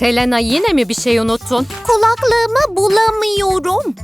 Selena yine mi bir şey unuttun? Kulaklığımı bulamıyorum.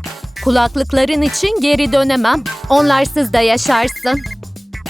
Kulaklıkların için geri dönemem. Onlarsız da yaşarsın.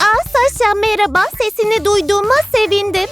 Aa Saşa merhaba. Sesini duyduğuma sevindim.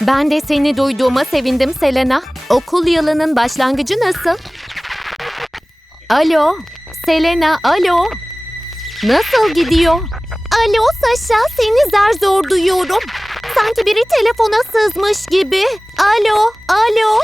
Ben de seni duyduğuma sevindim Selena. Okul yılının başlangıcı nasıl? Alo, Selena, alo. Nasıl gidiyor? Alo Saşa seni zar zor duyuyorum. Sanki biri telefona sızmış gibi. Alo, alo.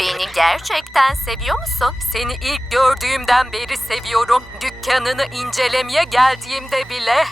Beni gerçekten seviyor musun? Seni ilk gördüğümden beri seviyorum. Dükkanını incelemeye geldiğimde bile.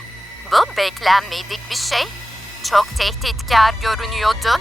Bu beklenmedik bir şey. Çok tehditkar görünüyordun.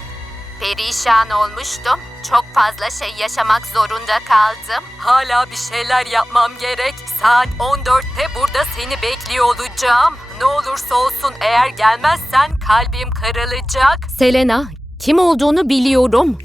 Perişan olmuştum. Çok fazla şey yaşamak zorunda kaldım. Hala bir şeyler yapmam gerek. Saat 14'te burada seni bekliyor olacağım. Ne olursa olsun eğer gelmezsen kalbim kırılacak. Selena, kim olduğunu biliyorum.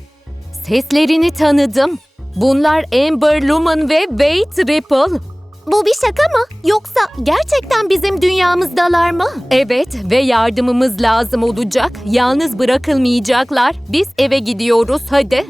Seslerini tanıdım. Bunlar Amber Lumen ve Wade Ripple. Bu bir şaka mı? Yoksa gerçekten bizim dünyamızdalar mı? Evet ve yardımımız lazım olacak. Yalnız bırakılmayacaklar. Biz eve gidiyoruz hadi.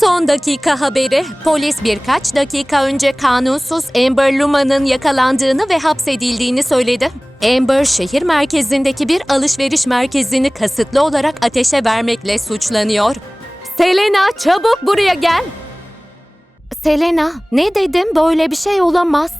Son dakika haberi. Polis birkaç dakika önce kanunsuz Amber Luma'nın yakalandığını ve hapsedildiğini söyledi. Amber şehir merkezindeki bir alışveriş merkezini kasıtlı olarak ateşe vermekle suçlanıyor. Selena çabuk buraya gel. Selena ne dedim böyle bir şey olamaz.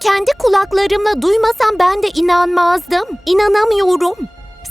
Kendi kulaklarımla duymasam ben de inanmazdım. İnanamıyorum.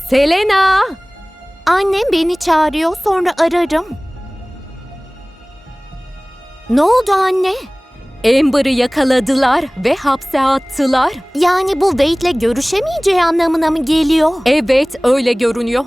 Selena! Annem beni çağırıyor sonra ararım. Ne oldu anne? Amber'ı yakaladılar ve hapse attılar. Yani bu Wade'le görüşemeyeceği anlamına mı geliyor? Evet öyle görünüyor.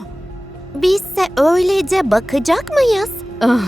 Bizse öylece bakacak mıyız? Ah,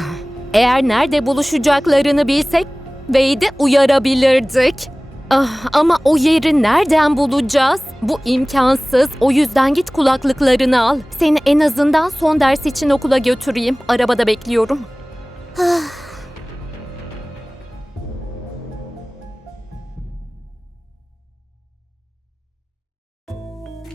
eğer nerede buluşacaklarını bilsek Wade'i uyarabilirdik. Ah, ama o yeri nereden bulacağız? Bu imkansız. O yüzden git kulaklıklarını al. Seni en azından son ders için okula götüreyim. Arabada bekliyorum.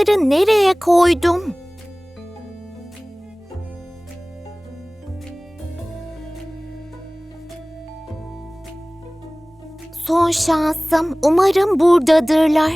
Onları nereye koydum? Son şansım. Umarım buradadırlar.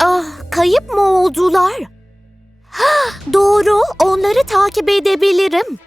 Ah, kayıp mı oldular? Hah, doğru, onları takip edebilirim.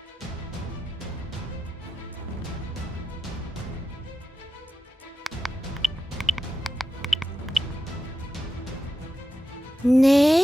Ne?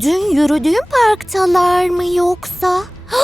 Dün yürüdüğüm parktalar mı yoksa?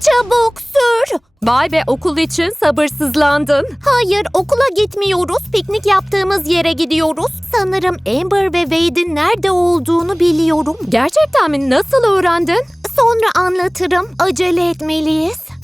Çabuk sür. Vay be okul için sabırsızlandın. Hayır okula gitmiyoruz. Piknik yaptığımız yere gidiyoruz. Sanırım Amber ve Wade'in nerede olduğunu biliyorum. Gerçekten mi? Nasıl öğrendin? Sonra anlatırım. Acele etmeliyiz.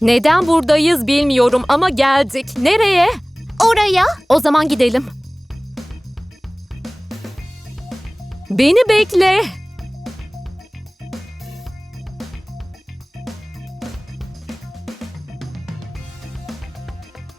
Neden buradayız bilmiyorum ama geldik. Nereye? Oraya O zaman gidelim. Beni bekle.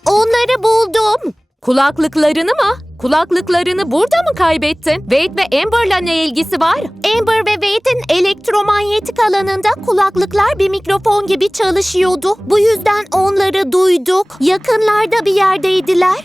onları buldum. Kulaklıklarını mı? Kulaklıklarını burada mı kaybettin? Wade ve Amber'la ne ilgisi var? Amber ve Wade'in elektromanyetik alanında kulaklıklar bir mikrofon gibi çalışıyordu. Bu yüzden onları duyduk. Yakınlarda bir yerdeydiler.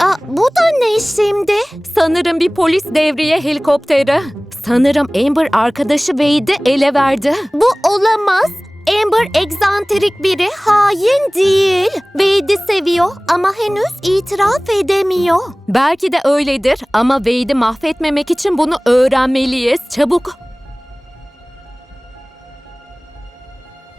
Aa, bu da ne şimdi? Sanırım bir polis devriye helikopteri. Sanırım Amber arkadaşı Wade'i ele verdi. Bu olamaz. Amber egzantrik biri, hain değil. Wade Wade'i seviyor ama henüz itiraf edemiyor. Belki de öyledir ama Wade'i mahvetmemek için bunu öğrenmeliyiz. Çabuk.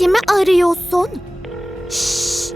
Kimi arıyorsun? Şşş,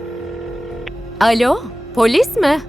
Alo, polis mi?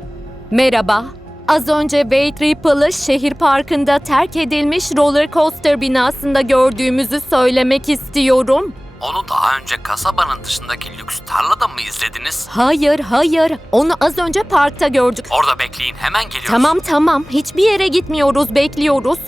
Merhaba. Az önce Wade Ripple'ı şehir parkında terk edilmiş roller coaster binasında gördüğümüzü söylemek istiyorum. Onu daha önce kasabanın dışındaki lüks tarlada mı izlediniz? Hayır, hayır. Onu az önce parkta gördük. Orada bekleyin hemen geliyoruz. Tamam tamam. Hiçbir yere gitmiyoruz, bekliyoruz.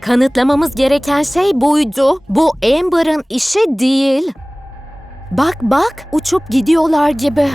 Kanıtlamamız gereken şey buydu. Bu Amber'ın işi değil. Bak bak, uçup gidiyorlar gibi.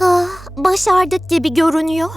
ah, başardık gibi görünüyor.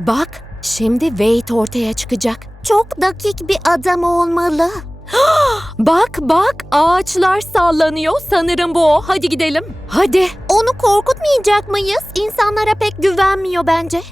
Bak, şimdi Wade ortaya çıkacak. Çok dakik bir adam olmalı. Bak bak, ağaçlar sallanıyor. Sanırım bu o. Hadi gidelim. Hadi. Onu korkutmayacak mıyız? İnsanlara pek güvenmiyor bence.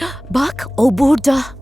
Bak, o burada.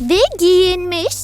Ve giyinmiş.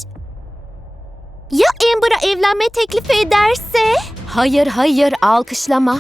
Ya Amber'a evlenme teklif ederse? Hayır hayır, alkışlama.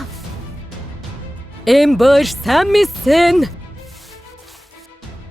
Amber, sen misin?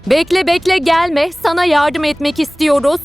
Bekle bekle gelme. Sana yardım etmek istiyoruz.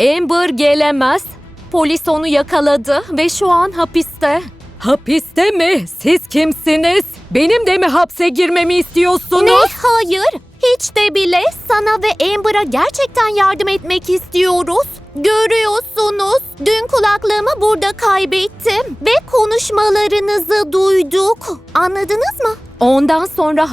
Amber gelemez. Polis onu yakaladı ve şu an hapiste. Hapiste mi? Siz kimsiniz? Benim de mi hapse girmemi istiyorsunuz? Ne? Hayır. Hiç de bile sana ve Amber'a gerçekten yardım etmek istiyoruz. Görüyorsunuz. Dün kulaklığımı burada kaybettim ve konuşmalarınızı duyduk. Anladınız mı? Ondan sonra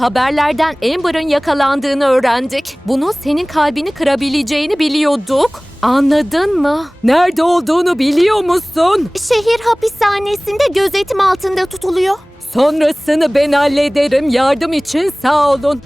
haberlerden Amber'ın yakalandığını öğrendik. Bunu senin kalbini kırabileceğini biliyorduk. Anladın mı? Nerede olduğunu biliyor musun? Şehir hapishanesinde gözetim altında tutuluyor. Sonrasını ben hallederim. Yardım için sağ olun.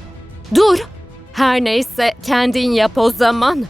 Dur. Her neyse kendin yap o zaman.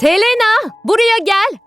Selena, buraya gel.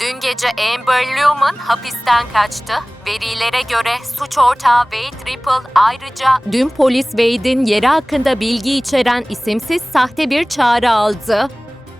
Dün gece Amber Lumen hapisten kaçtı. Verilere göre suç ortağı Wade Ripple ayrıca... Dün polis Wade'in yeri hakkında bilgi içeren isimsiz sahte bir çağrı aldı.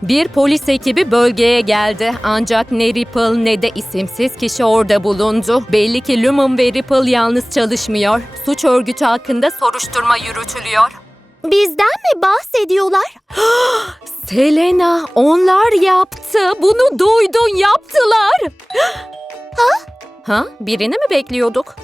Bir polis ekibi bölgeye geldi ancak ne Ripple ne de isimsiz kişi orada bulundu. Belli ki Lumen ve Ripple yalnız çalışmıyor. Suç örgütü hakkında soruşturma yürütülüyor. Bizden mi bahsediyorlar? Selena, onlar yaptı. Bunu duydun, yaptılar. Ha? Ha? Birini mi bekliyorduk?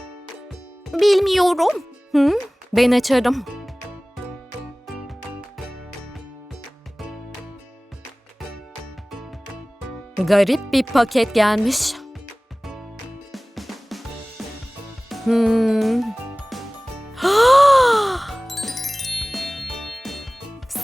Bilmiyorum. Hı? Ben açarım. Garip bir paket gelmiş. Hmm.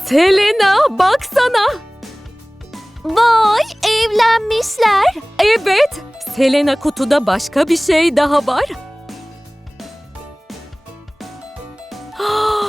Selena, baksana. Vay evlenmişler. Evet, Selena kutuda başka bir şey daha var.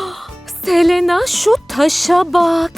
Selena şu taşa bak.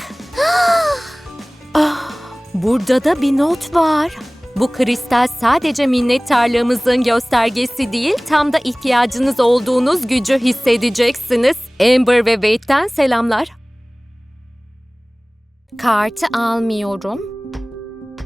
ah, burada da bir not var. Bu kristal sadece minnettarlığımızın göstergesi değil, tam da ihtiyacınız olduğunuz gücü hissedeceksiniz. Amber ve Wade'den selamlar. Kartı almıyorum.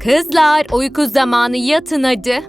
Kızlar uyku zamanı yatın hadi.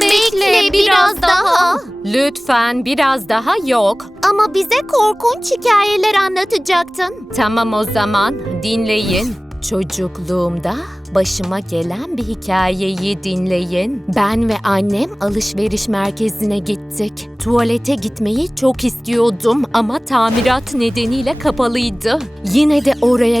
Bekle biraz daha. Lütfen biraz daha yok. Ama bize korkunç hikayeler anlatacaktın. Tamam o zaman dinleyin. Çocukluğumda başıma gelen bir hikayeyi dinleyin. Ben ve annem alışveriş merkezine gittik. Tuvalete gitmeyi çok istiyordum ama tamirat nedeniyle kapalıydı. Yine de oraya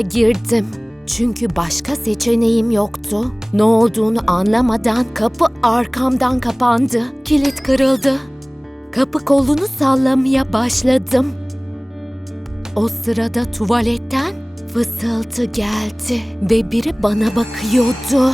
girdim. Çünkü başka seçeneğim yoktu. Ne olduğunu anlamadan kapı arkamdan kapandı. Kilit kırıldı. Kapı kolunu sallamaya başladım. O sırada tuvaletten fısıltı geldi ve biri bana bakıyordu.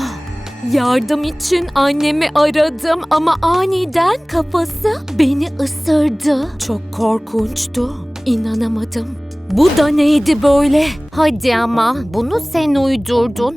Yardım için annemi aradım ama aniden kafası beni ısırdı. Çok korkunçtu. İnanamadım. Bu da neydi böyle? Hadi ama bunu sen uydurdun.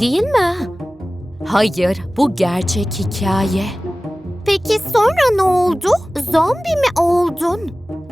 Değil mi? Hayır, bu gerçek hikaye. Peki sonra ne oldu? Zombi mi oldun?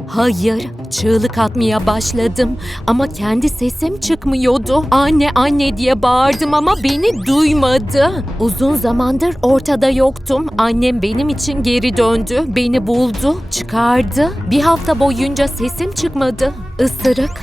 Hayır, çığlık atmaya başladım ama kendi sesim çıkmıyordu. Anne anne diye bağırdım ama beni duymadı. Uzun zamandır ortada yoktum. Annem benim için geri döndü, beni buldu, çıkardı. Bir hafta boyunca sesim çıkmadı. Isırık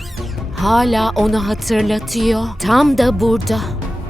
hala onu hatırlatıyor. Tam da burada.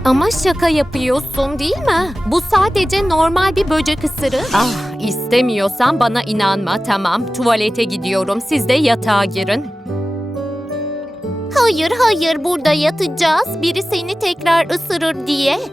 Ama şaka yapıyorsun değil mi? Bu sadece normal bir böcek ısırığı. Ah istemiyorsan bana inanma tamam. Tuvalete gidiyorum siz de yatağa girin. Hayır hayır burada yatacağız. Biri seni tekrar ısırır diye.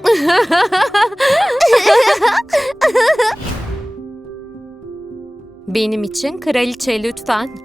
Benim için kraliçe lütfen.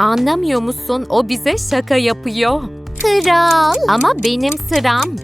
Anlamıyor musun? O bize şaka yapıyor. Kral. Ama benim sıram.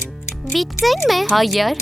Bittin mi? Hayır.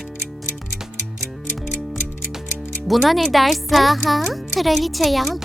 Buna ne dersin? Aha, kraliçeyi al.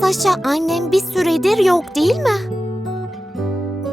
Saşa annem bir süredir yok değil mi?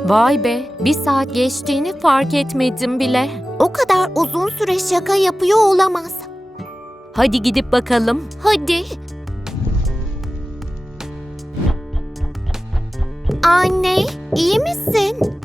Vay be, bir saat geçtiğini fark etmedim bile. O kadar uzun süre şaka yapıyor olamaz. Hadi gidip bakalım. Hadi. Anne, iyi misin?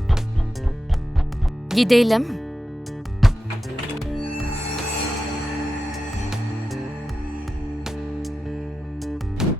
Gidelim.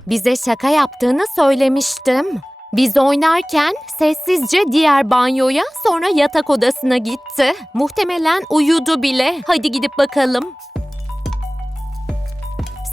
Bize şaka yaptığını söylemiştim. Biz oynarken sessizce diğer banyoya sonra yatak odasına gitti. Muhtemelen uyudu bile. Hadi gidip bakalım.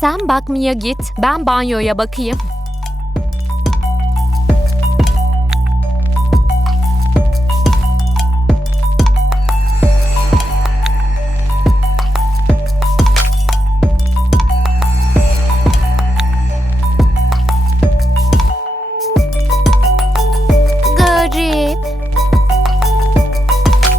Sen bakmaya git. Ben banyoya bakayım.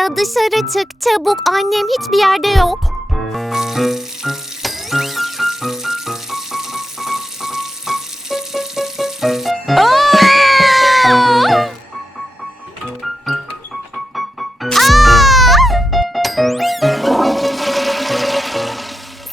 Saşa dışarı çık çabuk. Annem hiçbir yerde yok.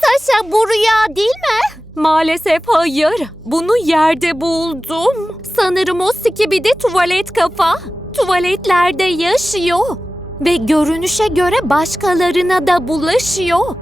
Saşa bu rüya değil mi? Maalesef hayır. Bunu yerde buldum. Sanırım o skibidi tuvalet kafa. Tuvaletlerde yaşıyor. Ve görünüşe göre başkalarına da bulaşıyor.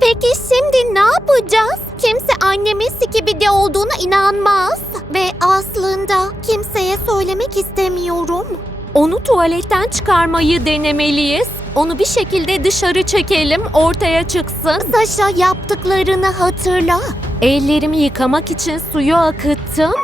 Peki şimdi ne yapacağız? Kimse annemin sikibidi olduğuna inanmaz. Ve aslında kimseye söylemek istemiyorum. Onu tuvaletten çıkarmayı denemeliyiz. Onu bir şekilde dışarı çekelim, ortaya çıksın. Saşa yaptıklarını hatırla. Ellerimi yıkamak için suyu akıttım.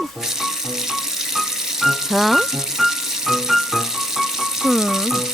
Ha? Hmm.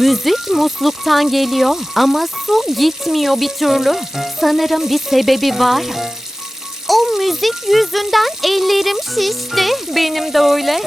Müzik musluktan geliyor ama su gitmiyor bir türlü. Sanırım bir sebebi var. O müzik yüzünden ellerim şişti. Benim de öyle.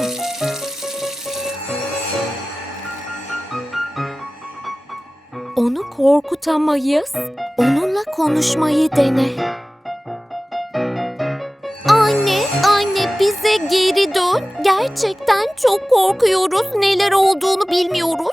Onu korkutamayız. Onunla konuşmayı dene. Anne, anne bize geri dön. Gerçekten çok korkuyoruz. Neler olduğunu bilmiyoruz.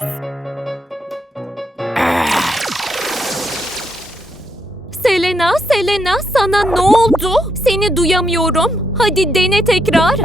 Selena, Selena sana ne oldu? Seni duyamıyorum. Hadi dene tekrar.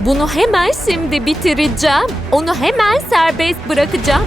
Bunu hemen şimdi bitireceğim. Onu hemen serbest bırakacağım.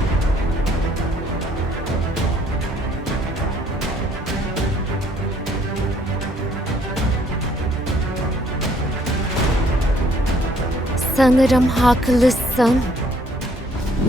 Sanırım haklısın.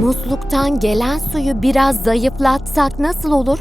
Musluktan gelen suyu biraz zayıflatsak nasıl olur?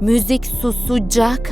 Müzik susacak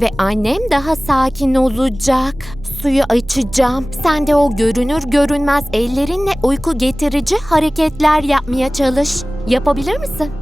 ve annem daha sakin olacak. Suyu açacağım. Sen de o görünür görünmez ellerinle uyku getirici hareketler yapmaya çalış. Yapabilir misin?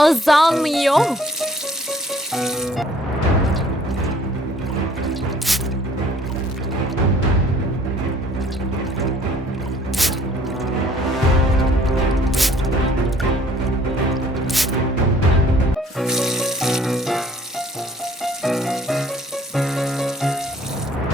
Azalmıyor.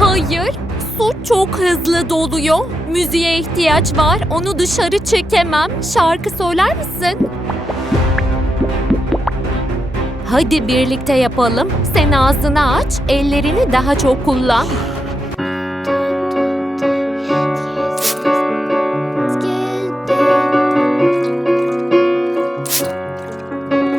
Hayır, su çok hızlı doluyor. Müziğe ihtiyaç var. Onu dışarı çekemem. Şarkı söyler misin? Hadi birlikte yapalım. Sen ağzını aç, ellerini daha çok kullan.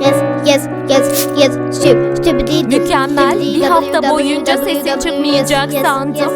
Yes, yes, yes, yes. Stüp, stüpidi, düp, Mükemmel. Bir hafta boyunca sesin çıkmayacak sandım.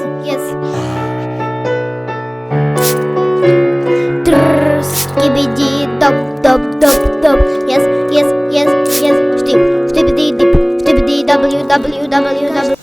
Skibidi, dop, dop, dop, dop. Yes, yes, yes, yes. Stüp, stüpidi, dip, stüpidi, www.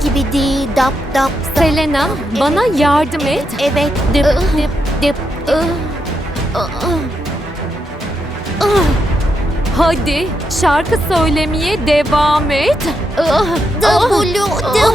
Skibidi, dop, dop. Selena, bana yardım et. Evet, Dip, dip, dip, dip. Hadi şarkı söylemeye devam et. W, W, W.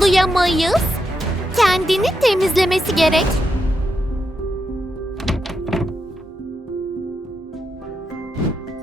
bunu soluyamayız. Kendini temizlemesi gerek.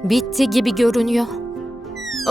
Bitti gibi görünüyor.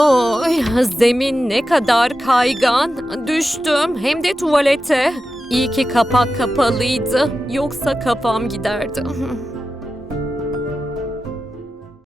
Oy, zemin ne kadar kaygan. Düştüm hem de tuvalete. İyi ki kapak kapalıydı. Yoksa kafam giderdi.